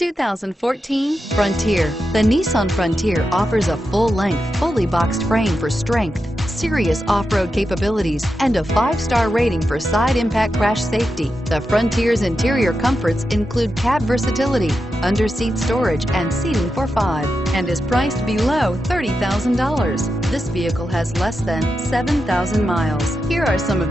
2014 Frontier. The Nissan Frontier offers a full-length, fully boxed frame for strength, serious off-road capabilities, and a five-star rating for side impact crash safety. The Frontier's interior comforts include cab versatility, under-seat storage, and seating for five, and is priced below $30,000. This vehicle has less than 7,000 miles. Here are some of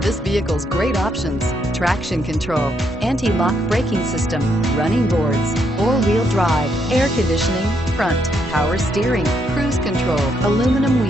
this vehicle's great options. Traction control, anti-lock braking system, running boards, four-wheel drive, air conditioning, front, power steering, cruise control, aluminum wheels,